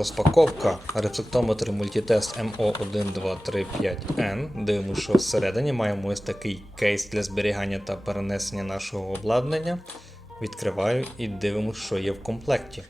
Розпаковка. Рефлектометр мультитест MO1235N. Дивимося, що всередині маємо ось такий кейс для зберігання та перенесення нашого обладнання. Відкриваю і дивимося, що є в комплекті.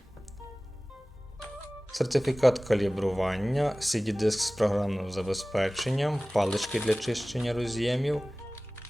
Сертифікат калібрування, CD-диск з програмним забезпеченням, палички для чищення роз'ємів,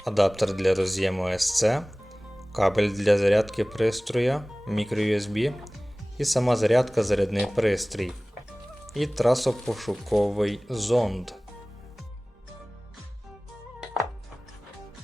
адаптер для роз'єму SC, кабель для зарядки пристроя, microUSB і сама зарядка зарядний пристрій. І трасопошуковий зонд.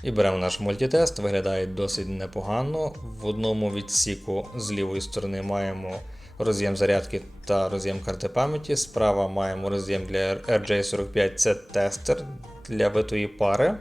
І беремо наш мультитест, виглядає досить непогано. В одному відсіку з лівої сторони маємо роз'єм зарядки та роз'єм карти пам'яті. Справа маємо роз'єм для RJ45, це тестер для витої пари.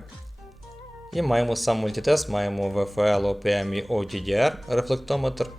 І маємо сам мультитест, маємо VFL, OPM і OTDR рефлектометр.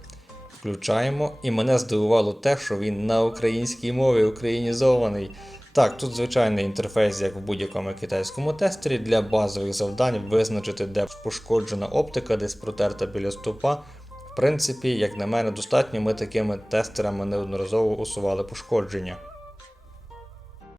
Включаємо. І мене здивувало те, що він на українській мові українізований. Так, тут звичайний інтерфейс, як в будь-якому китайському тестері, для базових завдань визначити, де пошкоджена оптика, десь протерта біля стопа. В принципі, як на мене, достатньо, ми такими тестерами неодноразово усували пошкодження.